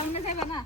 টাউনে যাবে না।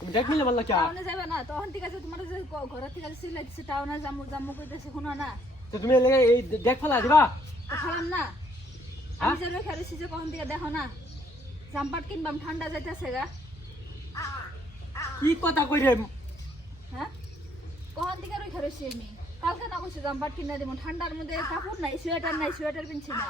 তুমি দেখ মিলে মারলা কে? টাউনে যাবে না। তখন ঠিক আছে তোমার যে ঘ- ঘরের থেকে সিলাই টাউনে জামু জামু কইতেছে শুনো না। তো তুমি এলে এই দেখ ফেলা দিবা? খালাম না। আমি যে রেখে রয়েছি যে কখন থেকে দেখো না। জাম্পার কিনবাম ঠান্ডা যাইতেছে গা। কি কথা কই রে হ্যাঁ? কখন থেকে আমি? কালকে না কইছি জাম্পার কিনা দিব। ঠান্ডার মধ্যে কাপড় নাই সোয়েটার নাই সোয়েটার পিনছি না।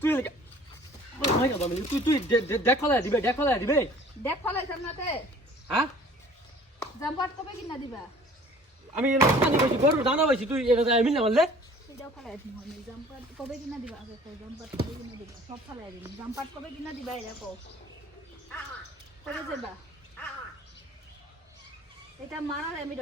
তুই না তে হ্যাঁ জাম্পার কবে কিনা দিবা তুই জাম্পার কবে কিনা দিবা জাম্পার কবে কিনা দিবা জাম্পার কবে কিনা দিবা যাবা আমি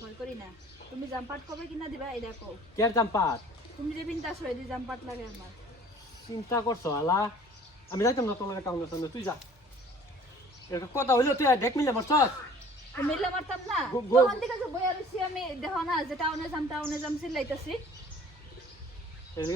ভয় না তুমি জাম্পার কবে কিনা দিবা এটা কও কের চাম্পাত তুমি যে বিনতা সই দি জাম্পার লাগে আমার। চিন্তা করছ আলা? আমি যাইতাম না তোমার টাউনের সামনে তুই যা। এটা কথা হইল তুই দেখ মিলে মারছস তো মিললে মারতাম না। তখন থেকে যে বইয়া রয়েছি আমি দেখো না যে টাউনে যাম টাউনে যাম সিলাইতেছি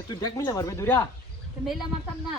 তুই দেখ মিলে মারবে দুরিয়া তো মিললে মারতাম না।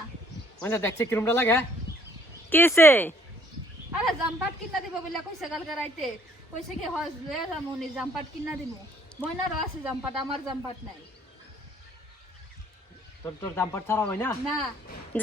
মানে দেখছে কিরমটা লাগে কিসে? আরে জাম্পার কিনা দিব বলে কইছে কালকে রাইতে। কইছে কি হয় লয়ে যামু নি জাম্পার কিনা দিমু। ময়নারও আছে জাম্পাট আমার জাম্পাট নাই। তোর তোর জাম্পার ছাড়া হয় না? না।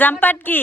জাম্পাট কি?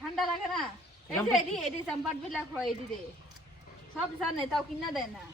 ঠান্ডা লাগে না। এই যে এডি এডি জাম্পাট বিলাক হয় এডি রে সব জানে তাও কিনা দেয় না।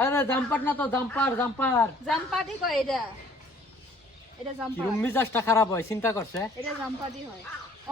আরে জাম্পার না তো জাম্পার জাম্পার। জাম্পাটই কয় এটা। এটা জাম্পাট কিরম মিজাজটা খারাপ হয় চিন্তা করছে। এটা জাম্পাটই হয়।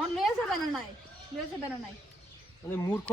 অন লয়ে যাবে না নাই লয়ে যাবে না নাই। মানে মূর্খ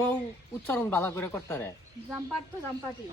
উচ্চারণ ভালো করে করতে রে জাম্পাট তো জাম্পাটই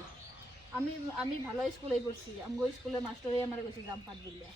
আমি আমি ভালো স্কুলে পড়ছি। আমগো স্কুলে মাস্টারে আমার কইছে জাম্পাট বললে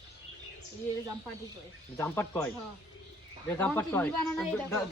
এই জাম্পাটই কয়। জাম্পার কয়? হ্যাঁ। এ জাম্পার কি কয়।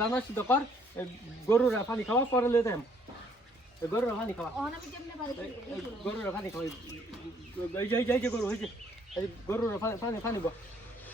দানা সিদ্ধ কর গরুর পানি খাওয়া পরে দেম। এ গরুর পানি খাওয়া। গরুর পানি খাওয়া। এই যে এই যে- গরু হয়েছে গরুর পানি পানি পানি বা।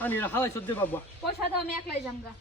পানি খাওয়াই সদ্য পাবো পয়সা দাও আমি একলাই জামগা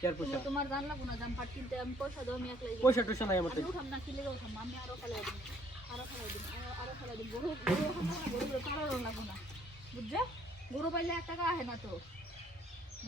কেয়ার পয়সা? তোমার জান লাগবো না জাম্পাট কিনতে আমি পয়সা দাও আমি একলাই পয়সা টয়সা নাই আমার আমি উঠাম না কিনলে উঠাম। আমি আরও খেলাই দিম আরও খেলাই দিম আরও খেলাই দিম। গরু গরু গরু কারও লাগবো না বুঝছ গরু পাইলে এক টাকা আহে না তো।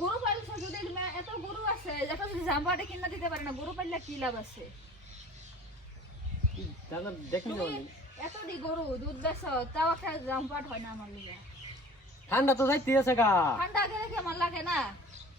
গরু পাইলে যদি এত গরু আছে এটা যদি জাম্পাটে কিনা দিতে পারে না গরু পাইলে কি লাভ আছে? দাদা এত দি গরু দুধ বেচ তাও একটা জাম্পাট হয় না আমার লিগে ঠান্ডা তো যাইতে আছে গা। ঠান্ডা গেলে কেমন লাগে না?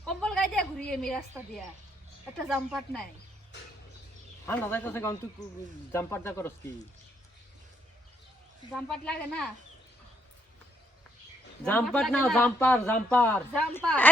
কম্বল গায়ে দিয়ে ঘুরি আমি রাস্তা দিয়া। একটা জাম্পাট নাই। ঠান্ডা যাইতেছে গা তুই জাম্পার যা করস কি? জাম্পাট লাগে না। জাম্পার না জাম্পার জাম্পার।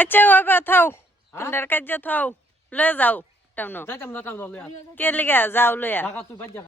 আচ্ছা বাবা থাও তোমার কাজ থাও। লয়ে যাও টাউন কে লিগা যাও লইয়া ঢাকা তুই বাদ যা।